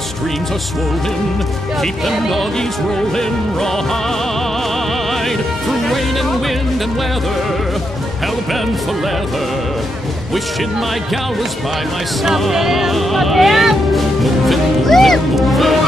streams are swollen. Keep them doggies rolling rawhide through rain and wind and weather. Hell bent for leather. Wishing my gal was by my side. Moving, moving, moving.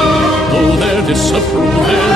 Though they're disapproving.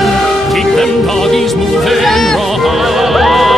Keep them doggies moving rawhide.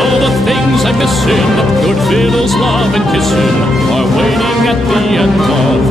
All the things I'm missing, good fiddles, love, and kissing, are waiting at the end of.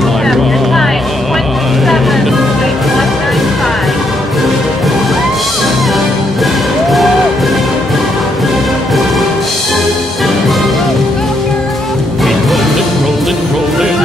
rolling, rolling,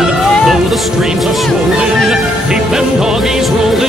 though the streams are swollen, keep them doggies rolling.